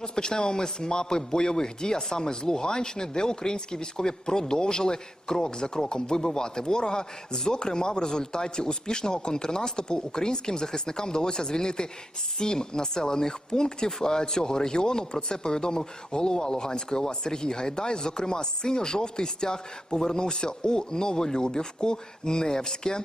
Розпочнемо ми з мапи бойових дій, а саме з Луганщини, де українські військові продовжили крок за кроком вибивати ворога. Зокрема, в результаті успішного контрнаступу українським захисникам вдалося звільнити сім населених пунктів е, цього регіону. Про це повідомив голова Луганської ОВА Сергій Гайдай. Зокрема, синьо-жовтий стяг повернувся у Новолюбівку, Невське,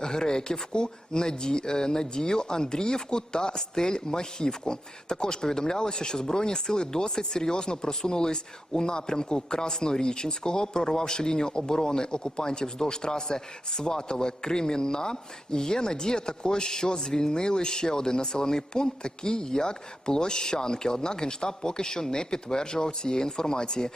Греківку, е, Надію, Андріївку та Стельмахівку. Також повідомлялося, що збройні сили досить серйозно просунулись у напрямку Красноріченського, прорвавши лінію оборони окупантів вздовж траси Сватове Кримінна. І є надія також, що звільнили ще один населений пункт, такий як Площанки. Однак генштаб поки що не підтверджував цієї інформації.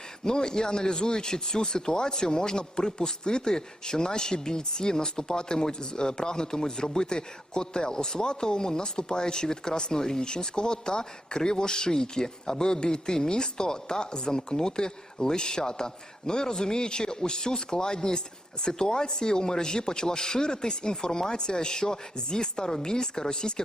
Ну і аналізуючи цю ситуацію, можна припустити, що наші бійці наступатимуть, е, прагнутимуть зробити котел у Сватовому, наступаючи від Красноріченського та Кривошийки, аби обійти місто та замкнути лищата. Ну і розуміючи усю складність ситуації, у мережі почала ширитись інформація, що зі Старобільська російське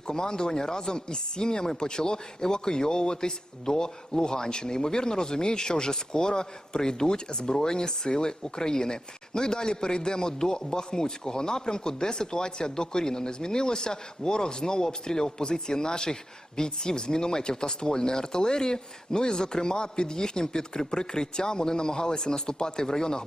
командування разом із сім'ями почало евакуйовуватись до Луганщини. Ймовірно, розуміють, що вже скоро прийдуть збройні сили України. Ну і далі перейдемо до Бахмутського напрямку, де ситуація докорінно не змінилася. Ворог знову обстрілював позиції наших бійців з мінометів та ствольної артилерії. Ну і зокрема, під їхнім прикриттям вони намагалися наступати в районах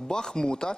Бахмута,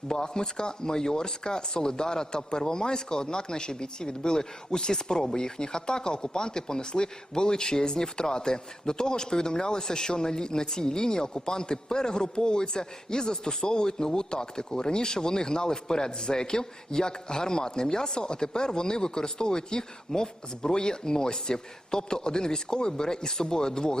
Бахмутська, Майорська, Солидара та Первомайська. Однак наші бійці відбили усі спроби їхніх атак. а Окупанти понесли величезні втрати. До того ж, повідомлялося, що на, лі... на цій лінії окупанти перегруповуються і застосовують нову тактику. Раніше вони гнали вперед зеків як гарматне м'ясо, а тепер вони використовують їх мов зброєносців. Тобто один військовий бере із собою двох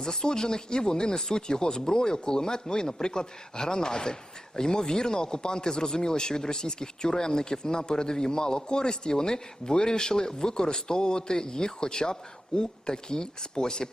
засуджених, і вони несуть його зброю, кулемет, ну і, наприклад, гранати. Ймовірно, окупанти зрозуміли, що від російських тюремників на передовій мало користі, і вони вирішили використовувати їх хоча б у такий спосіб.